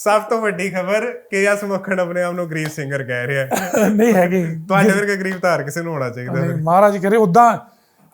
ਸਭ ਤੋਂ ਵੱਡੀ ਖਬਰ ਕਿ ਆ ਸਮਖਣ ਆਪਣੇ ਆਪ ਨੂੰ ਗਰੀਬ ਸਿੰਗਰ ਕਹਿ ਰਿਹਾ। ਨਹੀਂ ਹੈਗੇ। ਤੁਹਾਡੇ ਵਰਗਾ ਗਰੀਬ ਧਾਰ ਕਿਸੇ ਨੂੰ ਹੋਣਾ ਚਾਹੀਦਾ ਨਹੀਂ, ਮਹਾਰਾਜ ਕਰੇ ਉਦਾਂ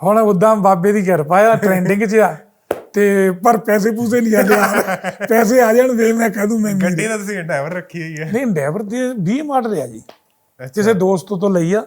ਹੁਣ ਉਦਾਂ ਬਾਬੇ ਦੀ ਕਿਰਪਾ ਆ ਟ੍ਰੈਂਡਿੰਗ 'ਚ ਆ ਤੇ ਪਰ ਪੈਸੇ ਪੂਸੇ ਨਹੀਂ ਆਦੇ ਪੈਸੇ ਆ ਜਾਣ ਵੇ ਮੈਂ ਕਹ ਦੂੰ ਮੈਂ। ਗੱਡੀ ਦਾ ਤੁਸੀਂ ਡਰਾਈਵਰ ਰੱਖੀ ਹੋਈ ਹੈ। ਨਹੀਂ ਡਰਾਈਵਰ ਦੀ 20 ਮਾਡਲ ਆ ਜੀ। ਕਿਸੇ ਦੋਸਤ ਤੋਂ ਲਈ ਆ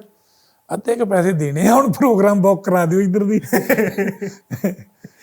ਅੱਧੇ ਕੇ ਪੈਸੇ ਦੇਣੇ ਆ ਹੁਣ ਪ੍ਰੋਗਰਾਮ ਬੁੱਕ ਕਰਾ ਦਿਓ ਇੱਧਰ ਦੀ।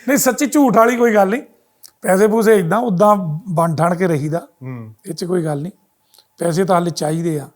ਨਹੀਂ ਸੱਚੀ ਝੂਠ ਵਾਲੀ ਕੋਈ ਗੱਲ ਨਹੀਂ। ਪੈਸੇ ਪੂਸੇ ਇਦਾਂ ਉਦਾਂ ਬਣ ਠਣ ਕੇ ਰਹੀਦਾ ਹੂੰ। ਇਹ 'ਚ ਕੋਈ ਗੱਲ ਨਹੀਂ। ਪੈਸੇ ਤਾਂ ਹਾਲੇ ਚਾਹੀਦੇ ਆ।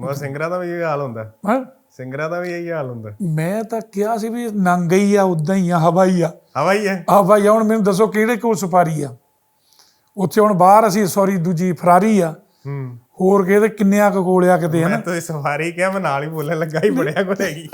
ਮੋ ਸਿੰਗਰਾਂ ਦਾ ਵੀ ਇਹ ਹਾਲ ਹੁੰਦਾ। ਹਾਂ? ਸਿੰਗਰਾਂ ਦਾ ਵੀ ਇਹੀ ਹਾਲ ਹੁੰਦਾ। ਮੈਂ ਤਾਂ ਕਿਹਾ ਸੀ ਵੀ ਨੰਗ ਹੀ ਆ ਉਦਾਂ ਹੀ ਆ ਹਵਾਈ ਆ। ਹਵਾਈ ਹੈ ਆ ਭਾਈ ਹੁਣ ਮੈਨੂੰ ਦੱਸੋ ਕਿਹੜੇ ਕੋਲ ਸੁਪਾਰੀ ਆ? ਉੱਥੇ ਹੁਣ ਬਾਹਰ ਅਸੀਂ ਸੌਰੀ ਦੂਜੀ ਫਰਾਰੀ ਆ। ਹੂੰ। ਹੋਰ ਕਿਹਦੇ ਕਿੰਨਿਆਂ ਕੁ ਕੋਲ ਆ ਕਿਤੇ ਹਨਾ? ਮੈਂ ਤੁਸੀਂ ਸਵਾਰੀ ਕਿਹਾ ਮੈਂ ਨਾਲ ਹੀ ਬੋਲਣ ਲੱਗਾ ਹੀ ਬੜਿਆ ਕੋ ਹੈਗੀ।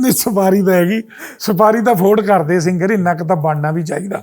ਨਹੀਂ ਸੁਪਾਰੀ ਤਾਂ ਹੈਗੀ। ਸੁਪਾਰੀ ਤਾਂ ਅਫੋਰਡ ਕਰਦੇ ਸਿੰਗਰ ਇੰਨਾ ਕੁ ਤਾਂ ਬਣਨਾ ਵੀ ਚਾਹੀਦਾ।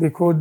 ਦੇਖੋ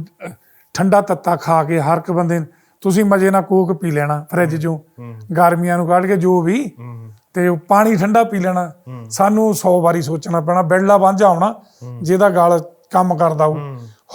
ਠੰਡਾ ਤੱਤਾ ਖਾ ਕੇ ਹਰ ਇੱਕ ਬੰਦੇ ਤੁਸੀਂ ਮਜੇ ਨਾਲ ਕੋਕ ਪੀ ਲੈਣਾ ਫ੍ਰਿਜ ਚੋਂ ਗਰਮੀਆਂ ਨੂੰ ਕੱਢ ਕੇ ਜੋ ਵੀ ਤੇ ਉਹ ਪਾਣੀ ਠੰਡਾ ਪੀ ਲੈਣਾ। ਸਾਨੂੰ 100 ਵਾਰੀ ਸੋਚਣਾ ਪੈਣਾ ਬਿੜਲਾ ਵਾਂਝਾ ਆਉਣਾ ਜਿਹਦਾ ਗਲ ਕੰਮ ਕਰਦਾ ਉਹ।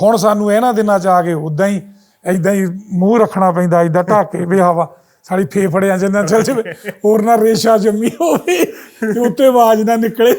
ਹੁਣ ਸਾਨੂੰ ਇਹਨਾਂ ਦਿਨਾਂ ਚ ਆ ਕੇ ਉਦਾਂ ਹੀ ਐਦਾਂ ਹੀ ਮੂੰਹ ਰੱਖਣਾ ਪੈਂਦਾ ਐਦਾਂ ਢੱਕ ਵੀ। ਹਵਾ ਸਾਡੀ ਫੇਫੜਿਆਂ ਚ ਨਾ ਚੱਲ ਜਵੇ ਹੋਰ ਨਾ ਰੇਸ਼ਾ ਜੰਮੀ ਹੋਵੇ, ਤੇ ਉੱਤੇ ਆਵਾਜ਼ ਨਾ ਨਿਕਲੇ,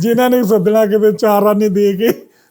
ਜਿਨ੍ਹਾਂ ਨੇ ਸੱਦਣਾ ਕਿਤੇ ਚਾਰ ਆਨੇ ਦੇ ਕੇ,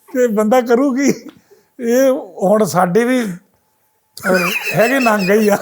ਤੇ ਬੰਦਾ ਕਰੂਗੀ। ਇਹ ਹੁਣ ਸਾਡੇ ਵੀ ਹੈਗੇ ਨੰਗ ਹੀ ਆ।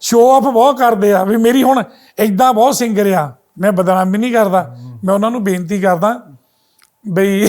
ਸ਼ੋਅ ਆਫ ਬਹੁਤ ਕਰਦੇ ਆ, ਵੀ ਮੇਰੀ ਹੁਣ ਇਦਾਂ ਬਹੁਤ ਸਿੰਗਰ ਆ, ਮੈਂ ਬਦਨਾਮੀ ਨਹੀਂ ਕਰਦਾ, ਮੈਂ ਉਹਨਾਂ ਨੂੰ ਬੇਨਤੀ ਕਰਦਾ, ਬਈ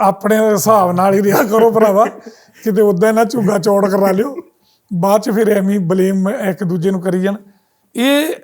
ਆਪਣੇ ਹਿਸਾਬ ਨਾਲ ਹੀ ਰਿਹਾ ਕਰੋ ਭਰਾਵਾ, ਕਿਤੇ ਉਦਾਂ ਨਾ ਝੁੱਗਾ ਚੌੜ ਕਰਾ ਲਿਓ। ਬਾਅਦ ਚ ਫਿਰ ਐਵੇਂ ਬਲੇਮ ਇੱਕ ਦੂਜੇ ਨੂੰ ਕਰੀ ਜਾਣ। ਇਹ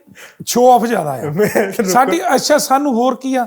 ਸ਼ੋਅ ਆਫ ਜ਼ਿਆਦਾ ਆ। ਸਾਡੀ ਅੱਛਾ ਸਾਨੂੰ ਹੋਰ ਕੀ ਆ?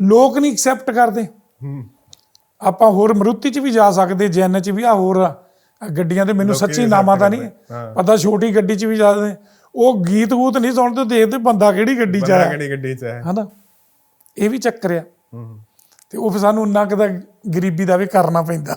ਲੋਕ ਨਹੀਂ ਐਕਸੈਪਟ ਕਰਦੇ। ਆਪਾਂ ਹੋਰ ਮਰੂਤੀ ਚ ਵੀ ਜਾ ਸਕਦੇ ਜੈਨ ਚ ਵੀ ਆ ਹੋਰ ਆ। ਗੱਡੀਆਂ ਤੇ ਮੈਨੂੰ ਸੱਚੀ ਨਾਮਾਂ ਤਾਂ ਨਹੀਂ। ਪਤਾ ਛੋਟੀ ਗੱਡੀ ਚ ਵੀ ਜਾਂਦੇ ਉਹ ਗੀਤ ਗੂਤ ਨਹੀਂ ਸੁਣਦੇ ਦੇਖਦੇ ਬੰਦਾ ਕਿਹੜੀ ਗੱਡੀ ਚ ਬੰਦਾ ਆਇਆ ਕਿਹੜੀ ਗੱਡੀ ਚ ਹੈ। ਹਨਾ? ਇਹ ਵੀ ਚੱਕਰ ਆ। ਤੇ ਉਹ ਫਿਰ ਸਾਨੂੰ ਉਨਾ ਕੁ ਤਾਂ ਗਰੀਬੀ ਦਾ ਵੀ ਕਰਨਾ ਪੈਂਦਾ।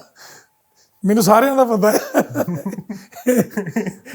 ਮੈਨੂੰ ਸਾਰਿਆਂ ਦਾ ਪਤਾ ਹੈ।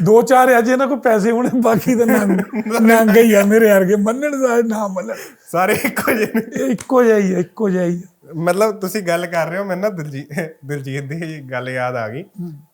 ਦੋ ਚਾਰ ਅਜੇ ਇਹਨਾਂ ਕੋਲ ਪੈਸੇ ਹੋਣੇ ਬਾਕੀ ਤਾਂ ਨੰਗ ਹੀ ਆ ਮੇਰੇ ਵਰਗੇ। ਮੰਨਣ ਦਾ ਨਾ ਮੰਨਣ। ਸਾਰੇ ਇੱਕੋ ਜਿਹੇ ਨੇ। ਇੱਕੋ ਜਿਹਾ ਹੀ ਇੱਕੋ ਜਿਹਾ ਹੀ। ਮਤਲਬ ਤੁਸੀਂ ਗੱਲ ਕਰ ਰਹੇ ਹੋ ਮੈਨੂੰ ਨਾ ਦਿਲਜੀਤ ਦਿਲਜੀਤ ਦੀ ਗੱਲ ਯਾਦ ਆ ਗਈ।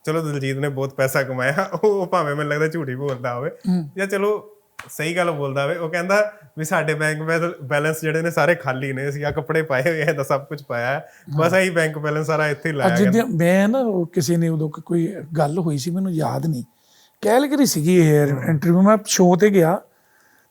ਚਲੋ ਦਿਲਜੀਤ ਨੇ ਬਹੁਤ ਪੈਸਾ ਕਮਾਇਆ ਉਹ ਭਾਵੇਂ ਮੈਨੂੰ ਲੱਗਦਾ ਝੂਠੀ ਬੋਲਦਾ ਹੋਵੇ। ਜਾਂ ਚਲੋ ਸਹੀ ਗੱਲ ਬੋਲਦਾ ਹੋਵੇ ਉਹ ਕਹਿੰਦਾ ਵੀ ਸਾਡੇ ਬੈਂਕ ਬੈਲੈਂਸ ਜਿਹੜੇ ਨੇ ਸਾਰੇ ਖਾਲੀ ਨੇ। ਅਸੀਂ ਆ ਕੱਪੜੇ ਪਾਏ ਹੋਏ ਆ ਤਾਂ ਸਭ ਕੁਝ ਪਾਇਆ ਬਸ ਆਹੀ ਬੈਂਕ ਬੈਲੈਂਸ ਸਾਰਾ ਇੱਥੇ ਲਾਇਆ ਅੱਜ ਦੀ ਮੈਂ ਨਾ ਉਹ ਕਿਸੇ ਨੇ ਉਦੋਂ ਕੋਈ ਗੱਲ ਹੋਈ ਸੀ ਮੈਨੂੰ ਯਾਦ ਨਹੀਂ। ਕੈਲਗਰੀ ਸੀਗੀ ਇਹ ਇੰਟਰਵਿਊ ਮੈਂ ਸ਼ੋਅ ਤੇ ਗਿਆ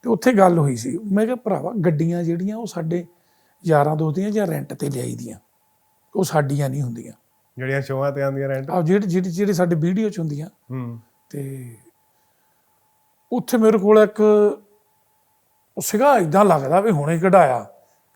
ਤੇ ਉੱਥੇ ਗੱਲ ਹੋਈ ਸੀ। ਮੈਂ ਕਿਹਾ ਭਰਾਵਾ ਗੱਡੀਆਂ ਜਿਹੜੀਆਂ ਉਹ ਸਾਡੇ ਯਾਰਾਂ ਦੋਸਤੀਆਂ ਜਾਂ ਰੈਂਟ ਤੇ ਲਿਆਈ ਦੀਆਂ। ਉਹ ਸਾਡੀਆਂ ਨਹੀਂ ਹੁੰਦੀਆਂ। ਜਿਹੜੀਆਂ ਸ਼ੋਆਂ ਤੇ ਆਉਂਦੀਆਂ ਰੈਂਟ ਆ ਜਿਹੜੀ ਜਿਹੜੀ ਸਾਡੇ ਵੀਡੀਓ ਚ ਹੁੰਦੀਆਂ। ਹੂੰ। ਤੇ ਉੱਥੇ ਮੇਰੇ ਕੋਲ ਇੱਕ ਉਹ ਸੀਗਾ ਇਦਾਂ ਲੱਗਦਾ ਵੀ ਹੁਣੇ ਕਢਾਇਆ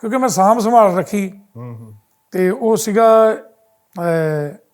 ਕਿਉਂਕਿ ਮੈਂ ਸਾਂਭ ਸੰਭਾਲ ਰੱਖੀ। ਹੂੰ ਹੂੰ। ਤੇ ਉਹ ਸੀਗਾ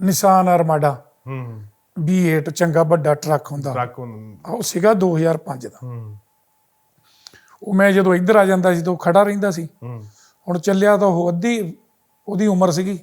ਨਿਸ਼ਾਨ ਅਰਮਾਡਾ ਹੂੰ ਹੂੰ। B8 ਚੰਗਾ ਵੱਡਾ ਟਰੱਕ ਹੁੰਦਾ। ਟਰੱਕ ਉਹ ਸੀਗਾ 2005 ਦਾ। ਹੂੰ। ਉਹ ਮੈਂ ਜਦੋਂ ਇੱਧਰ ਆ ਜਾਂਦਾ ਸੀ ਤਾਂ ਉਹ ਖੜਾ ਰਹਿੰਦਾ ਸੀ ਹੂੰ। ਹੁਣ ਚੱਲਿਆ ਤਾਂ ਉਹ ਅੱਧੀ ਉਹਦੀ ਉਮਰ ਸੀਗੀ।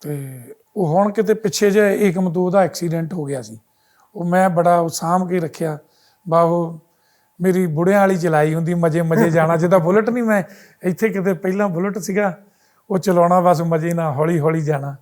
ਤੇ ਉਹ ਹੁਣ ਕਿਤੇ ਪਿੱਛੇ ਜੇ ਏਕਮ ਤੋਂ ਉਹਦਾ ਐਕਸੀਡੈਂਟ ਹੋ ਗਿਆ ਸੀ। ਉਹ ਮੈਂ ਬੜਾ ਸਾਂਭ ਕੇ ਰੱਖਿਆ। ਬਾ ਉਹ ਮੇਰੀ ਬੁੜਿਆਂ ਵਾਲੀ ਚਲਾਈ ਹੁੰਦੀ ਮਜੇ ਮਜੇ ਜਾਣਾ ਜਿਹਦਾ ਬੁਲਟ ਨਹੀਂ ਮੈਂ ਇੱਥੇ ਕਿਤੇ ਪਹਿਲਾਂ ਬੁਲਟ ਸੀਗਾ ਉਹ ਚਲਾਉਣਾ ਬਸ ਮਜੇ ਨਾਲ ਹੌਲੀ ਹੌਲੀ ਜਾਣਾ।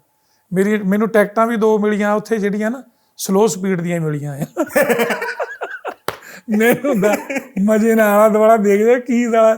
ਮੇਰੀ ਮੈਨੂੰ ਟਿਕਟਾਂ ਵੀ ਦੋ ਮਿਲੀਆਂ ਉੱਥੇ ਜਿਹੜੀਆਂ ਨਾ ਸਲੋ ਸਪੀਡ ਦੀਆਂ ਮਿਲੀਆਂ ਆ। ਮੈਨੂੰ ਹੁੰਦਾ ਮਜੇ ਨਾਲ ਆਲਾ ਦੁਆਲਾ ਦੇਖਦੇ ਕੀ ਸਾਲਾ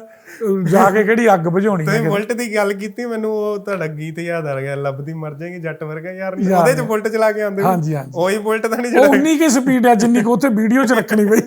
ਜਾ ਕੇ ਕਿਹੜੀ ਅੱਗ ਬੁਝਾਉਣੀ ਹੈ ਤੁਸੀਂ ਬੁਲਟ ਦੀ ਗੱਲ ਕੀਤੀ ਮੈਨੂੰ ਉਹ ਤੁਹਾਡਾ ਗੀਤ ਯਾਦ ਆ ਗਿਆ ਲੱਭਦੀ ਮਰ ਜਾਏਗੀ ਜੱਟ ਵਰਗਾ ਯਾਰ ਉਹਦੇ ਚ ਬੁਲਟ ਚਲਾ ਕੇ ਆਉਂਦੇ ਹਾਂਜੀ ਹਾਂਜੀ। ਉਹੀ ਬੁਲਟ ਤਾਂ ਨਹੀਂ ਜਿਹੜਾ ਉਨੀ ਕੀ ਸਪੀਡ ਆ ਜਿੰਨੀ ਕੋ ਉੱਥੇ ਵੀਡੀਓ 'ਚ ਰੱਖਣੀ ਪਈ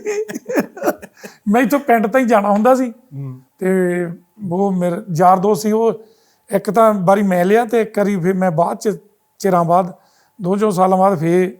ਮੈਂ ਇੱਥੋਂ ਪਿੰਡ ਤਾਈਂ ਜਾਣਾ ਹੁੰਦਾ ਸੀ ਹੂੰ। ਤੇ ਉਹ ਮੇਰੇ ਯਾਰ ਦੋਸਤ ਸੀ ਉਹ ਇੱਕ ਤਾਂ ਵਾਰੀ ਮੈਂ ਲਿਆ ਤੇ ਇੱਕ ਵਾਰੀ ਫਿਰ ਮੈਂ ਬਾਅਦ ਚ ਚਿਰਾਂ ਬਾਅਦ ਦੋ ਚੋ ਸਾਲਾਂ ਬਾਅਦ ਫੇਰ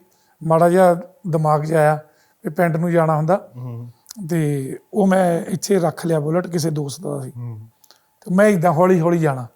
ਮਾੜਾ ਜਿਹਾ ਦਿਮਾਗ 'ਚ ਆਇਆ ਵੀ ਪਿੰਡ ਨੂੰ ਜਾਣਾ ਹੁੰਦਾ। ਹੂੰ। ਤੇ ਉਹ ਮੈਂ ਇੱਥੇ ਰੱਖ ਲਿਆ ਬੁਲਟ ਕਿਸੇ ਦੋਸਤ ਦਾ ਸੀ। ਤੇ ਮੈਂ ਇਦਾਂ ਹੌਲੀ ਹੌਲੀ ਜਾਣਾ।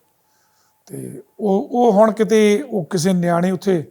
ਤੇ ਉਹ ਉਹ ਹੁਣ ਕਿਤੇ ਉਹ ਕਿਸੇ ਨਿਆਣੇ ਉੱਥੇ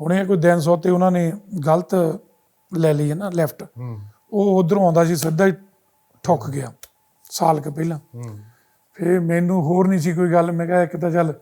ਹੁਣੇ ਕੋਈ ਦਿਨ ਸੌ ਤੇ ਉਹਨਾਂ ਨੇ ਗਲਤ ਲੈ ਲਈ ਹੈ ਨਾ ਲੈਫਟ ਉਹ ਉਧਰੋਂ ਆਉਂਦਾ ਸੀ ਸਿੱਧਾ ਹੀ ਠੁੱਕ ਗਿਆ ਸਾਲ ਕੁ ਪਹਿਲਾਂ। ਫੇ ਮੈਨੂੰ ਹੋਰ ਨਹੀਂ ਸੀ ਕੋਈ ਗੱਲ ਮੈਂ ਕਿਹਾ ਇੱਕ ਤਾਂ ਚੱਲ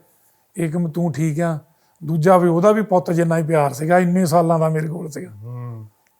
ਏਕਮ ਤੂੰ ਠੀਕ ਆ ਦੂਜਾ ਵੀ ਉਹਦਾ ਵੀ ਪੁੱਤ ਜਿੰਨਾ ਹੀ ਪਿਆਰ ਸੀਗਾ ਇੰਨੇ ਸਾਲਾਂ ਦਾ ਮੇਰੇ ਕੋਲ ਸੀਗਾ।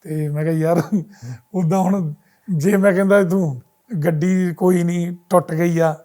ਤੇ ਮੈਂ ਕਿਹਾ ਯਾਰ ਉਦਾਂ ਹੁਣ ਜੇ ਮੈਂ ਕਹਿੰਦਾ ਤੂੰ ਗੱਡੀ ਕੋਈ ਨਹੀਂ ਟੁੱਟ ਗਈ ਆ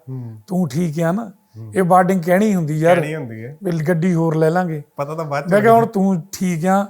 ਤੂੰ ਠੀਕ ਆ ਨਾ ਇਹ ਵਾਰਡਿੰਗ ਕਹਿਣੀ ਹੁੰਦੀ ਯਾਰ। ਕਹਿਣੀ ਹੁੰਦੀ ਹੈ। ਵੀ ਗੱਡੀ ਹੋਰ ਲੈ ਲਾਂਗੇ। ਪਤਾ ਤਾਂ ਬਾਅਦ ਮੈਂ ਕਿਹਾ ਹੁਣ ਤੂੰ ਠੀਕ ਆ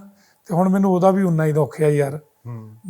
ਤੇ ਹੁਣ ਮੈਨੂੰ ਉਹਦਾ ਵੀ ਉਨਾ ਹੀ ਦੁੱਖ ਆ ਯਾਰ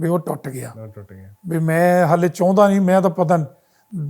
ਵੀ ਉਹ ਟੁੱਟ ਗਿਆ। ਟੁੱਟ ਗਿਆ। ਵੀ ਮੈਂ ਹਾਲੇ ਚਾਹੁੰਦਾ ਨਹੀਂ ਮੈਂ ਤਾਂ ਪਤਾ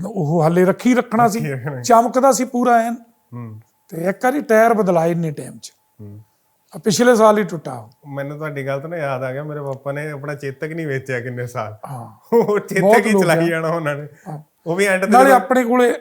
ਉਹ ਹਾਲੇ ਰੱਖੀ ਰੱਖਣਾ ਸੀ। ਚਮਕਦਾ ਸੀ ਪੂਰਾ ਐਨ। ਤੇ ਇੱਕ ਵਾਰੀ ਟਾਇਰ ਬਦਲਾਏ ਟਾਈਮ 'ਚ। ਆ ਪਿਛਲੇ ਸਾਲ ਹੀ ਟੁੱਟਾ ਉਹ। ਮੈਨੂੰ ਤੁਹਾਡੀ ਗੱਲ ਤੋਂ ਨਾ ਯਾਦ ਆ ਗਿਆ ਮੇਰੇ ਪਾਪਾ ਨੇ ਆਪਣਾ ਚੇਤਕ ਨਹੀਂ ਵੇਚਿਆ ਕਿੰਨੇ ਸਾਲ। ਹਾਂ। ਉਹ ਚੇਤਕ ਹੀ ਚਲਾਈ ਜਾਣਾ ਉਹਨਾਂ ਨੇ। ਉਹ ਵੀ ਐਂਡ ਤੇ ਨਾਲੇ ਆਪਣੇ ਕੋਲੇ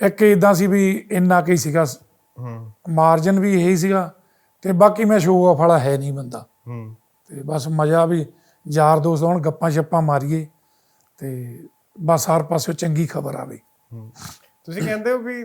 ਇੱਕ ਇਦਾਂ ਸੀ ਵੀ ਇੰਨਾ ਕੀ ਸੀਗਾ। ਹੂੰ। ਮਾਰਜਨ ਵੀ ਇਹੀ ਸੀਗਾ ਤੇ ਬਾਕੀ ਮੈਂ ਸ਼ੋਅ ਆਫ ਵਾਲਾ ਹੈ ਨਹੀਂ ਬੰਦਾ। ਹੂੰ। ਤੇ ਬਸ ਮਜ਼ਾ ਵੀ ਯਾਰ ਦੋਸਤ ਹੋਣ ਗੱਪਾਂ ਛੱਪਾਂ ਮਾਰੀਏ ਤੇ ਬਸ ਹਰ ਪਾਸੇ ਚੰਗੀ ਖਬਰ ਆਵੇ। ਹੂੰ। ਤੁਸੀਂ ਕਹਿੰਦੇ ਹੋ ਵੀ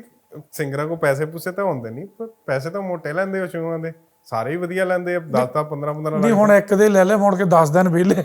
ਸਿੰਗਰਾਂ ਕੋ ਪੈਸੇ ਪੂਸੇ ਤਾਂ ਹੁੰਦੇ ਨਹੀਂ ਪਰ ਪੈਸੇ ਤਾਂ ਮੋਟੇ ਲੈਂਦੇ ਹੋ ਸ਼ੋਆਂ ਦੇ। ਸਾਰੇ ਹੀ ਵਧੀਆ ਲੈਂਦੇ ਆ 10 ਤਾਂ 15 15 ਨਹੀਂ ਹੁਣ ਇੱਕ ਦੇ ਲੈ ਲੈ ਮੁੜ ਕੇ 10 ਦਿਨ ਵਿਹਲੇ।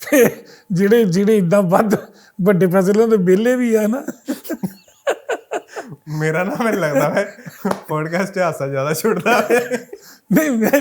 ਤੇ ਜਿਹੜੇ ਜਿਹੜੇ ਇਦਾਂ ਵੱਧ ਵੱਡੇ ਪੈਸੇ ਲੈਂਦੇ ਵਿਹਲੇ ਵੀ ਆ ਨਾ। ਮੇਰਾ ਨਾ ਮੈਨੂੰ ਲੱਗਦਾ ਹੈ ਪੋਡਕਾਸਟ 'ਚ ਹਾਸਾ ਜ਼ਿਆਦਾ ਛੁੱਟਦਾ ਹੈ ਨਹੀਂ ਮੈਂ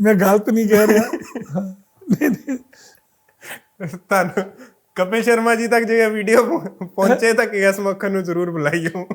ਮੈਂ ਗਲਤ ਨਹੀਂ ਕਹਿ ਰਿਹਾ। ਨਹੀਂ, ਨਹੀਂ। ਤੁਹਾਨੂੰ ਕਪਿਲ ਸ਼ਰਮਾ ਜੀ ਤੱਕ ਜੇ ਵੀਡੀਓ ਪਹੁੰਚੇ ਤਾਂ ਕੇਐਸ ਮੱਖਣ ਨੂੰ ਜ਼ਰੂਰ ਬੁਲਾਈਓ।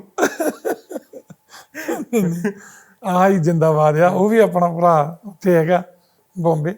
ਆਹ ਹੀ ਜਿੰਦਾਬਾਦ ਆ ਉਹ ਵੀ ਆਪਣਾ ਭਰਾ ਉੱਥੇ ਹੈਗਾ ਬੰਬੇ।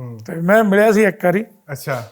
ਹੂੰ। ਤੇ ਮੈਂ ਮਿਲਿਆ ਸੀ ਇੱਕ ਵਾਰੀ। ਅੱਛਾ।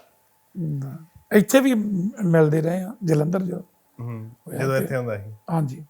ਇੱਥੇ ਵੀ ਮਿਲਦੇ ਰਹੇ ਆ ਜਲੰਧਰ ਜੋ ਹੂੰ ਜਦੋਂ ਇੱਥੇ ਹੁੰਦਾ ਸੀ। ਹਾਂਜੀ।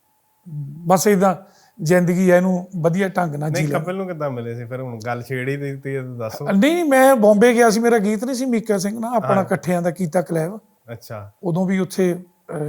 ਬਸ ਇਦਾਂ ਜ਼ਿੰਦਗੀ ਆ ਇਹਨੂੰ ਵਧੀਆ ਢੰਗ ਨਾਲ ਜੀ ਨਹੀਂ ਕਪਿਲ ਨੂੰ ਕਿੱਦਾਂ ਮਿਲੇ ਸੀ ਫਿਰ? ਹੁਣ ਗੱਲ ਛੇੜੀ ਦਿੱਤੀ ਹੈ ਤਾਂ ਦੱਸੋ। ਨਹੀਂ ਮੈਂ ਬੰਬੇ ਗਿਆ ਸੀ ਮੇਰਾ ਗੀਤ ਨਹੀਂ ਸੀ ਮੀਕਾ ਸਿੰਘ ਨਾਲ ਆਪਣਾ ਇਕੱਠਿਆਂ ਦਾ ਕੀਤਾ ਕਲੈਬ ਅੱਛਾ। ਉਦੋਂ ਵੀ ਉੱਥੇ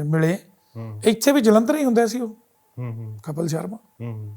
ਮਿਲੇ। ਹੂੰ। ਇੱਥੇ ਵੀ ਜਲੰਧਰ ਹੀ ਹੁੰਦਾ ਸੀ ਉਹ। ਹੂੰ ਹੂੰ। ਕਪਲ ਸ਼ਰਮਾ। ਹੂੰ।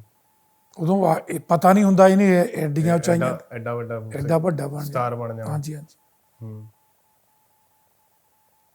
ਉਦੋਂ ਆ- ਇਹ ਪਤਾ ਨਹੀਂ ਹੁੰਦਾ ਇਹਨੇ ਐਡੀਆਂ ਉਚਾਈਆਂ। ਐਡਾ ਐਡਾ ਵੱਡਾ ਐਡਾ ਵੱਡਾ ਬਣ ਗਿਆ। ਸਟਾਰ ਬਣ ਜਾਣਾ। ਹਾਂਜੀ ਹਾਂਜੀ। ਹੂੰ।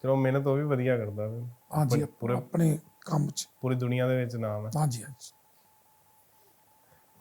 ਚਲੋ ਮਿਹਨਤ ਉਹ ਵੀ ਵਧੀਆ ਕਰਦਾ ਵਾ। ਹਾਂਜੀ ਆਪਣੇ ਕੰਮ 'ਚ। ਪੂਰੀ ਦੁਨੀਆ ਦੇ ਵਿੱਚ ਨਾਮ ਹੈ। ਹਾਂਜੀ ਹਾਂਜੀ।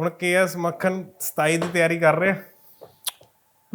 ਹੁਣ ਕੇਐਸ ਮੱਖਣ 27 ਦੀ ਤਿਆਰੀ ਕਰ ਰਿਹਾ।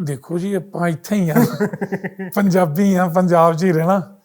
ਦੇਖੋ ਜੀ ਆਪਾਂ ਇੱਥੇ ਹੀ ਆ। ਪੰਜਾਬੀ ਆ ਪੰਜਾਬ 'ਚ ਹੀ ਰਹਿਣਾ।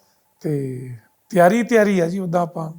ਤੇ ਤਿਆਰੀ ਤਿਆਰੀ ਆ ਜੀ ਉਦਾਂ ਆਪਾਂ।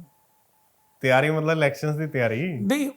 ਤਿਆਰੀ ਮਤਲਬ ਇਲੈਕਸ਼ਨਸ ਦੀ ਤਿਆਰੀ। ਨਹੀਂ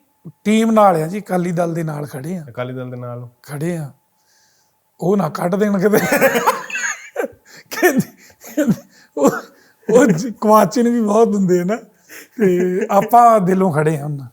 ਟੀਮ ਨਾਲ ਆ ਜੀ ਅਕਾਲੀ ਦਲ ਦੇ ਨਾਲ ਖੜੇ ਆ। ਅਕਾਲੀ ਦਲ ਦੇ ਨਾਲ ਖੜੇ ਆ। ਉਹ ਨਾ ਕੱਢ ਦੇਣ ਕਿਤੇ। ਉਹ ਉਹ ਕਵਾਚਨ ਵੀ ਬਹੁਤ ਹੁੰਦੇ ਆ ਨਾ। ਤੇ ਆਪਾਂ ਦਿਲੋਂ ਖੜੇ ਆ ਉਹਨਾਂ।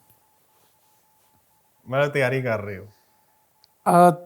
ਮਤਲਬ ਤਿਆਰੀ ਕਰ ਰਹੇ ਹੋ?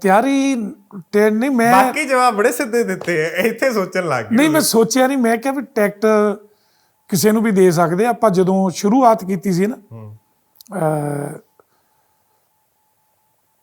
ਤਿਆਰੀ ਤੇ ਨਹੀਂ ਮੈਂ ਬਾਕੀ ਜਵਾਬ ਬੜੇ ਸਿੱਧੇ ਦਿੱਤੇ ਐ ਇੱਥੇ ਸੋਚਣ ਲੱਗ ਗਏ। ਨਹੀਂ ਮੈਂ ਸੋਚਿਆ ਨਹੀਂ। ਮੈਂ ਕਿਹਾ ਵੀ ਟਿਕਟ ਕਿਸੇ ਨੂੰ ਵੀ ਦੇ ਸਕਦੇ। ਆਪਾਂ ਜਦੋਂ ਸ਼ੁਰੂਆਤ ਕੀਤੀ ਸੀ ਨਾ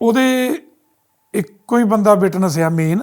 ਉਹਦੇ ਇੱਕੋ ਹੀ ਬੰਦਾ ਵਿਟਨੈਸ ਆ ਮੇਨ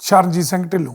ਸ਼ਰਨਜੀਤ ਸਿੰਘ ਢਿੱਲੋਂ।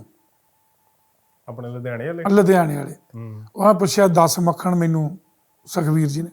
ਆਪਣੇ ਲੁਧਿਆਣੇ ਵਾਲੇ? ਲੁਧਿਆਣੇ ਵਾਲੇ। ਹੂੰ। ਉਹਨਾਂ ਪੁੱਛਿਆ 10 ਮੱਖਣ ਮੈਨੂੰ ਸੁਖਵੀਰ ਜੀ ਨੇ?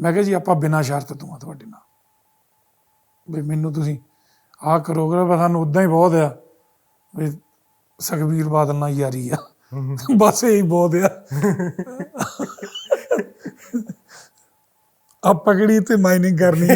ਮੈਂ ਕਿਹਾ ਜੀ ਆਪਾਂ ਬਿਨਾਂ ਸ਼ਰਤ ਤੋਂ ਆ ਤੁਹਾਡੇ ਨਾਲ। ਵੀ ਮੈਨੂੰ ਤੁਸੀਂ ਆਹ ਕਰੋਗੇ ਬਸ ਸਾਨੂੰ ਉਦਾਂ ਹੀ ਬਹੁਤ ਆ ਵੀ ਸੁਖਵੀਰ ਬਾਦਲ ਨਾਲ ਯਾਰੀ ਆ। ਬਸ ਇਹੀ ਬਹੁਤ ਆ। ਆਪਾਂ ਕਿਹੜੀ ਤੇ ਮਾਈਨਿੰਗ ਕਰਨੀ ਆ?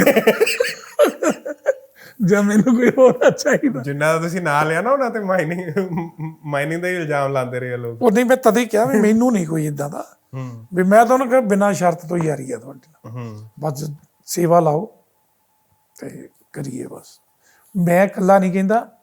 ਜਾਂ ਮੈਨੂੰ ਕੋਈ ਹੋਰ ਚਾਹੀਦਾ। ਜਿੰਨਾ ਤੁਸੀਂ ਨਾਂ ਲਿਆ ਨਾ ਉਹਨਾਂ ਤੇ ਮਾਈਨਿੰਗ ਮਾਈਨਿੰਗ ਦਾ ਹੀ ਇਲਜ਼ਾਮ ਲਾਉਂਦੇ ਰਹੇ ਲੋਕ। ਉਹ ਨਹੀਂ ਮੈਂ ਤਦੇ ਕਿਹਾ ਵੀ ਮੈਨੂੰ ਨਹੀਂ ਕੋਈ ਇਦਾਂ ਦਾ। ਹੂੰ। ਵੀ ਮੈਂ ਤਾਂ ਉਹਨਾਂ ਕਿਹਾ ਬਿਨਾਂ ਸ਼ਰਤ ਤੋਂ ਯਾਰੀ ਆ ਤੁਹਾਡੇ ਨਾਲ। ਹੂੰ। ਬਸ ਸੇਵਾ ਲਾਓ ਤੇ ਕਰੀਏ ਬਸ। ਮੈਂ ਇਕੱਲਾ ਨਹੀਂ ਕਹਿੰਦਾ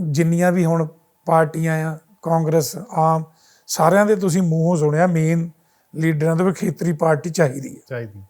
ਜਿੰਨੀਆਂ ਵੀ ਹੁਣ ਪਾਰਟੀਆਂ ਆ ਕਾਂਗਰਸ ਆਮ ਸਾਰਿਆਂ ਦੇ ਤੁਸੀਂ ਮੂੰਹੋਂ ਸੁਣਿਆ ਮੇਨ ਲੀਡਰਾਂ ਦੇ ਵੀ ਖੇਤਰੀ ਪਾਰਟੀ ਚਾਹੀਦੀ ਹੈ ਚਾਹੀਦੀ।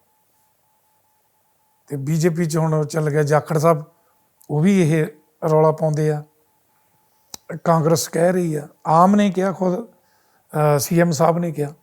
ਤੇ ਬੀਜੇਪੀ ਚ ਹੁਣ ਚੱਲ ਗਿਆ ਜਾਖੜ ਸਾਹਿਬ। ਉਹ ਵੀ ਇਹ ਰੌਲਾ ਪਾਉਂਦੇ ਆ। ਕਾਂਗਰਸ ਕਹਿ ਰਹੀ ਆ। ਆਮ ਨੇ ਕਿਹਾ ਖੁਦ ਸੀਐਮ ਸਾਹਿਬ ਨੇ ਕਿਹਾ।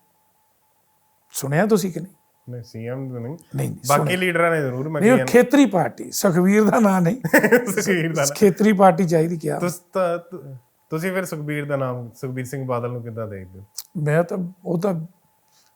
ਸੁਣਿਆ ਤੁਸੀਂ ਕਿ ਨਹੀਂ? ਨਹੀਂ ਸੀਐਮ ਨਹੀਂ। ਨਹੀਂ ਬਾਕੀ ਲੀਡਰਾਂ ਨੇ ਜ਼ਰੂਰ ਮੈਂ ਨਹੀਂ ਖੇਤਰੀ ਪਾਰਟੀ ਸੁਖਵੀਰ ਦਾ ਨਾਂ ਨਹੀਂ। ਸੁਖਬੀਰ ਦਾ ਖੇਤਰੀ ਪਾਰਟੀ ਚਾਹੀਦੀ ਕਿਹਾ ਤੁਸ ਫਿਰ ਸੁਖਬੀਰ ਦਾ ਨਾਮ ਸੁਖਬੀਰ ਸਿੰਘ ਬਾਦਲ ਨੂੰ ਕਿੱਦਾਂ ਦੇਖਦੇ ਹੋ? ਮੈਂ ਤਾਂ ਉਹ ਤਾਂ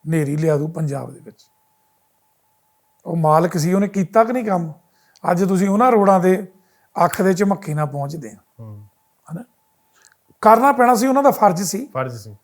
ਨੇਰੀ ਲਿਆ ਦੂ ਪੰਜਾਬ ਦੇ ਵਿੱਚ। ਉਹ ਮਾਲਕ ਸੀ ਉਹਨੇ ਕੀਤਾ ਕਿ ਨਹੀਂ ਕੰਮ? ਅੱਜ ਤੁਸੀਂ ਉਹਨਾਂ ਰੋਡਾਂ ਦੇ ਅੱਖ ਦੇ ਝਮੱਕੇ ਨਾਲ ਪਹੁੰਚਦੇ ਆ। ਹੂੰ। ਹਨਾ? ਕਰਨਾ ਪੈਣਾ ਸੀ ਉਹਨਾਂ ਦਾ ਫਰਜ਼ ਸੀ। ਫਰਜ਼ ਸੀ।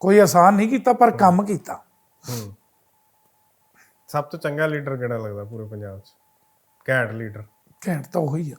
ਕੋਈ ਆਸਾਨ ਨਹੀਂ ਕੀਤਾ ਪਰ ਕੰਮ ਕੀਤਾ। ਹੂੰ। ਸਭ ਤੋਂ ਚੰਗਾ ਲੀਡਰ ਕਿਹੜਾ ਲੱਗਦਾ ਪੂਰੇ ਪੰਜਾਬ 'ਚ? ਘੈਂਟ ਲੀਡਰ। ਘੈਂਟ ਤਾਂ ਉਹੀ ਆ।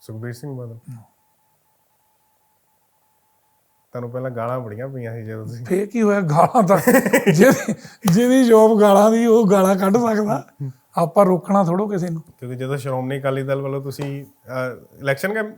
ਸੁਖਬੀਰ ਸਿੰਘ ਬਾਦਲ। ਤੁਹਾਨੂੰ ਪਹਿਲਾਂ ਗਾਲਾਂ ਬੜੀਆਂ ਪਈਆਂ ਸੀ ਜਦੋਂ ਤੁਸੀਂ ਫੇਰ ਕੀ ਹੋਇਆ? ਗਾਲਾਂ ਤਾਂ ਜਿਹਦੀ ਜਿਹਦੀ ਜੋਬ ਗਾਲਾਂ ਦੀ ਉਹ ਗਾਲਾਂ ਕੱਢ ਸਕਦਾ। ਆਪਾਂ ਰੋਕਣਾ ਥੋੜੋ ਕਿਸੇ ਨੂੰ। ਕਿਉਂਕਿ ਜਦੋਂ ਸ਼੍ਰੋਮਣੀ ਅਕਾਲੀ ਦਲ ਵੱਲੋਂ ਤੁਸੀਂ ਇਲੈਕਸ਼ਨ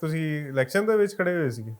ਤੁਸੀਂ ਇਲੈਕਸ਼ਨ ਦੇ ਵਿੱਚ ਖੜੇ ਹੋਏ ਸੀਗੇ?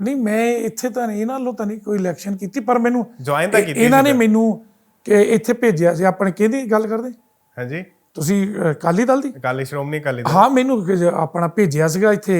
ਨਹੀਂ ਮੈਂ ਇੱਥੇ ਤਾਂ ਨਹੀਂ ਇਹਨਾਂ ਤਾਂ ਨਹੀਂ ਕੋਈ ਇਲੈਕਸ਼ਨ ਕੀਤੀ ਪਰ ਮੈਨੂੰ ਜੁਆਇਨ ਤਾਂ ਕੀਤੀ ਇਹਨਾਂ ਨੇ ਮੈਨੂੰ ਕਿ ਇੱਥੇ ਭੇਜਿਆ ਸੀ। ਆਪਣੇ ਕਿਹਦੀ ਗੱਲ ਕਰਦੇ? ਹਾਂਜੀ। ਤੁਸੀਂ ਅਕਾਲੀ ਦਲ ਦੀ? ਅਕਾਲੀ ਸ਼੍ਰੋਮਣੀ ਅਕਾਲੀ ਦਲ। ਹਾਂ ਮੈਨੂੰ ਆਪਣਾ ਭੇਜਿਆ ਸੀਗਾ ਇੱਥੇ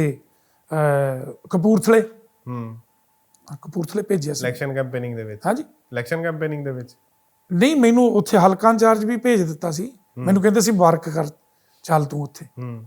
ਕਪੂਰਥਲੇ। ਹਾਂ, ਕਪੂਰਥਲੇ ਭੇਜਿਆ ਸੀ। ਇਲੈਕਸ਼ਨ ਕੈਂਪੇਨਿੰਗ ਦੇ ਵਿੱਚ। ਹਾਂਜੀ। ਇਲੈਕਸ਼ਨ ਕੈਂਪੇਨਿੰਗ ਦੇ ਵਿੱਚ। ਨਹੀਂ ਮੈਨੂੰ ਉੱਥੇ ਹਲਕਾ ਇੰਚਾਰਜ ਵੀ ਭੇਜ ਦਿੱਤਾ ਸੀ। ਮੈਨੂੰ ਕਹਿੰਦੇ ਸੀ ਵਰਕ ਕਰ ਚੱਲ ਤੂੰ ਉੱਥੇ। ਹੂੰ।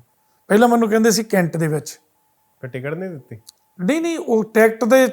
ਪਹਿਲਾਂ ਮੈਨੂੰ ਕਹਿੰਦੇ ਸੀ ਕੈਂਟ ਦੇ ਵਿੱਚ। ਫਿਰ ਟਿਕਟ ਨਹੀਂ ਦਿੱਤੀ? ਨਹੀਂ ਨਹੀਂ ਉਹ ਟਿਕਟ ਦੇ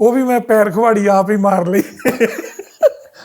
ਉਹ ਵੀ ਮੈਂ ਪੈਰ ਖਵਾੜੀ ਆਪ ਹੀ ਮਾਰ ਲਈ।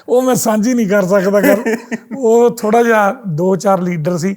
ਉਹ ਮੈਂ ਸਾਂਝੀ ਨਹੀਂ ਕਰ ਸਕਦਾ ਕਰ ਉਹ ਥੋੜਾ ਜਿਹਾ ਦੋ ਚਾਰ ਲੀਡਰ ਸੀ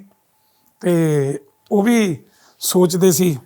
ਤੇ ਉਹ ਵੀ ਸੋਚਦੇ ਸੀ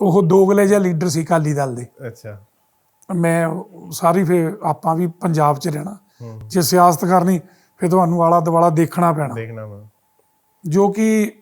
ਉਹ ਦੋਗਲੇ ਜਿਹਾ ਲੀਡਰ ਸੀ ਅਕਾਲੀ ਦਲ ਦੇ। ਅੱਛਾ। ਮੈਂ ਸਾਰੀ ਫੇ ਆਪਾਂ ਵੀ ਪੰਜਾਬ 'ਚ ਰਹਿਣਾ। ਜੇ ਸਿਆਸਤ ਕਰਨੀ ਫੇ ਤੁਹਾਨੂੰ ਆਲਾ ਦੁਆਲਾ ਦੇਖਣਾ ਪੈਣਾ। ਦੇਖਣਾ ਮੈਂ ਜੋ ਕਿ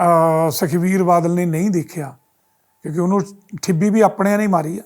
ਅਹ, ਸੁਖਬੀਰ ਬਾਦਲ ਨੇ ਨਹੀਂ ਦੇਖਿਆ ਕਿਉਂਕਿ ਉਹਨੂੰ ਠਿੱਬੀ ਵੀ ਆਪਣਿਆਂ ਨੇ ਮਾਰੀ ਆ।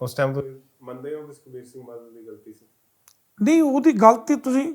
ਉਸ ਟਾਈਮ ਤੁਸੀਂ ਮੰਨਦੇ ਹੋ ਕਿ ਸੁਖਬੀਰ ਸਿੰਘ ਬਾਦਲ ਦੀ ਗਲਤੀ ਸੀ? ਨਹੀਂ ਉਹਦੀ ਗਲਤੀ ਤੁਸੀਂ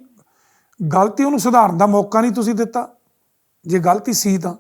ਗਲਤੀ ਉਹਨੂੰ ਸੁਧਾਰਨ ਦਾ ਮੌਕਾ ਨਹੀਂ ਤੁਸੀਂ ਦਿੱਤਾ। ਜੇ ਗਲਤੀ ਸੀ ਤਾਂ।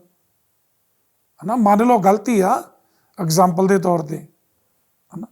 ਹਨਾ ਮੰਨ ਲਓ ਗਲਤੀ ਆ ਐਗਜ਼ਾਮਪਲ ਦੇ ਤੌਰ ਤੇ। ਹਨਾ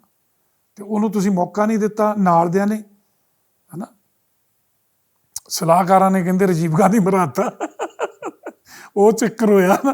ਤੇ ਉਹਨੂੰ ਤੁਸੀਂ ਮੌਕਾ ਨਹੀਂ ਦਿੱਤਾ ਨਾਲ ਦਿਆਂ ਨੇ। ਸਲਾਹਕਾਰਾਂ ਨੇ ਕਹਿੰਦੇ, ਰਾਜੀਵ ਗਾਂਧੀ ਮਰਾਤਾ। ਉਹ ਚੱਕਰ ਹੋਇਆ ਨਾ,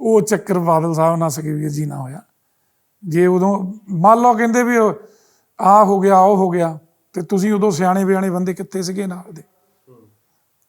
ਉਹ ਚੱਕਰ ਬਾਦਲ ਸਾਹਿਬ ਨਾਲ ਸੁਖਬੀਰ ਜੀ ਨਾ ਹੋਇਆ। ਜੇ ਉਦੋਂ, ਮੰਨ ਲਓ ਕਹਿੰਦੇ ਵੀ ਆ ਹੋ ਗਿਆ, ਉਹ ਹੋ ਗਿਆ। ਤੇ ਤੁਸੀਂ ਉਦੋਂ ਸਿਆਣੇ ਬਿਆਣੇ ਬੰਦੇ ਕਿੱਥੇ ਸੀਗੇ ਨਾਲ ਦੇ?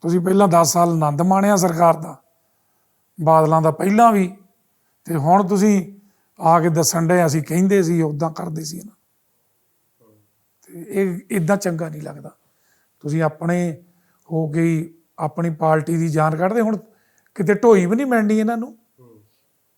ਤੁਸੀਂ ਪਹਿਲਾਂ 10 ਸਾਲ ਆਨੰਦ ਮਾਣਿਆ ਸਰਕਾਰ ਦਾ, ਬਾਦਲਾਂ ਦਾ ਪਹਿਲਾਂ ਵੀ। ਤੇ ਹੁਣ ਤੁਸੀਂ ਆ ਕੇ ਦੱਸਣ ਦੇ ਅਸੀਂ ਕਹਿੰਦੇ ਸੀ ਉਦਾਂ ਕਰਦੇ ਸੀ। ਨਾ ਤੇ ਇਹ ਇਦਾਂ ਚੰਗਾ ਨਹੀਂ ਲੱਗਦਾ। ਤੁਸੀਂ ਆਪਣੇ ਹੋ ਗਈ ਆਪਣੀ ਪਾਰਟੀ ਦੀ ਜਾਨ ਕੱਢਦੇ ਹੁਣ ਕਿਤੇ ਢੋਈ ਵੀ ਨਹੀਂ ਮਿਲਣੀ ਇਹਨਾਂ ਨੂੰ।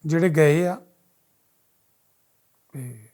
ਜਿਹੜੇ ਗਏ ਆ। ਤੇ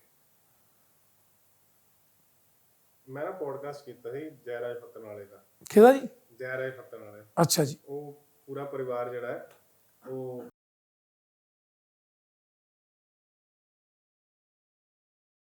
ਮੈਂ ਨਾ ਪੋਡਕਾਸਟ ਕੀਤਾ ਸੀ ਜੈਰਾਜ ਫਤਨ ਵਾਲੇ ਦਾ। ਕਿਹਦਾ ਜੀ? ਜੈਰਾਜ ਫਤਨ ਵਾਲੇ। ਅੱਛਾ ਜੀ। ਉਹ ਪੂਰਾ ਪਰਿਵਾਰ ਜਿਹੜਾ ਹੈ ਉਹ